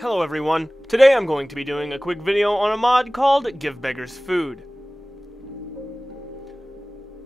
Hello everyone, today I'm going to be doing a quick video on a mod called Give Beggars Food.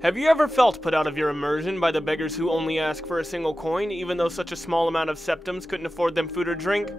Have you ever felt put out of your immersion by the beggars who only ask for a single coin even though such a small amount of septims couldn't afford them food or drink?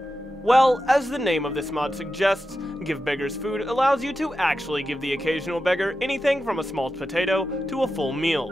Well, as the name of this mod suggests, Give Beggars Food allows you to actually give the occasional beggar anything from a small potato to a full meal.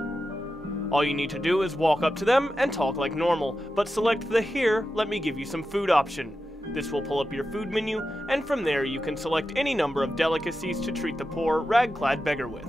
All you need to do is walk up to them and talk like normal, but select the Here, let me give you some food option. This will pull up your food menu, and from there you can select any number of delicacies to treat the poor, rag-clad beggar with.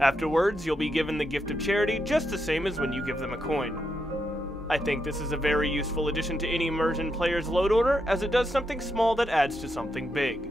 Afterwards, you'll be given the gift of charity just the same as when you give them a coin. I think this is a very useful addition to any immersion player's load order, as it does something small that adds to something big.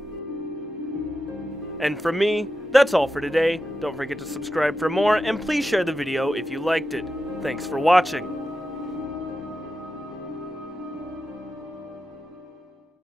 And from me, that's all for today. Don't forget to subscribe for more, and please share the video if you liked it. Thanks for watching.